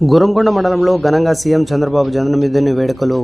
గురంగొండ మండలంలో ఘనంగా సీఎం చంద్రబాబు జన్మదిన వేడుకలు.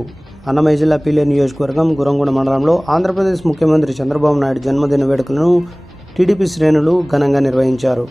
అన్నమయ్య జిల్లా పీలే నియోజకవర్గం గురంగొండ మండలంలో ఆంధ్రప్రదేశ్ ముఖ్యమంత్రి చంద్రబాబు నాయుడు జన్మదిన వేడుకలను టీడీపీ శ్రేణులు ఘనంగా నిర్వహించారు.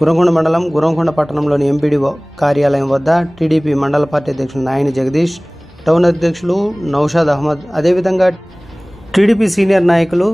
గురంకొండ మండలం గురంకొండ పట్టణంలోని ఎంపీడీఓ కార్యాలయం వద్ద టీడీపీ మండల పార్టీ అధ్యక్షులు నాయని జగదీష్ టౌన్ అధ్యక్షులు నౌషాద్ అహ్మద్ అదేవిధంగా టీడీపీ సీనియర్ నాయకులు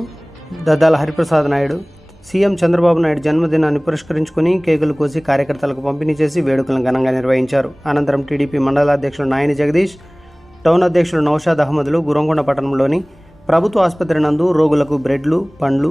దద్దాల హరిప్రసాద్ నాయుడు సీఎం చంద్రబాబు నాయుడు జన్మదినాన్ని పురస్కరించుకుని కేకులు కోసి కార్యకర్తలకు పంపిణీ చేసి వేడుకలను ఘనంగా నిర్వహించారు. అనంతరం టీడీపీ మండల అధ్యక్షులు నాయని జగదీష్ టౌన్ అధ్యక్షులు నౌషాద్ అహ్మద్లు గురంగొండ పట్టణంలోని ప్రభుత్వ ఆసుపత్రి నందు రోగులకు బ్రెడ్లు పండ్లు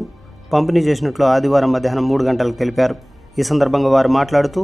పంపిణీ చేసినట్లు ఆదివారం మధ్యాహ్నం మూడు గంటలకు తెలిపారు. ఈ సందర్భంగా వారు మాట్లాడుతూ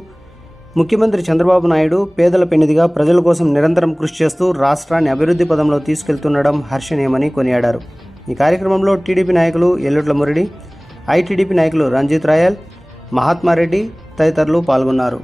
ముఖ్యమంత్రి చంద్రబాబు నాయుడు పేదల పెన్నిదిగా ప్రజల కోసం నిరంతరం కృషి చేస్తూ రాష్ట్రాన్ని అభివృద్ధి పదంలో తీసుకెళ్తుండడం హర్షణీయమని కొనియాడారు. ఈ కార్యక్రమంలో టీడీపీ నాయకులు ఎల్లుట్ల మురడి ఐటీడీపీ నాయకులు రంజిత్ రాయల్ మహాత్మారెడ్డి తదితరులు పాల్గొన్నారు.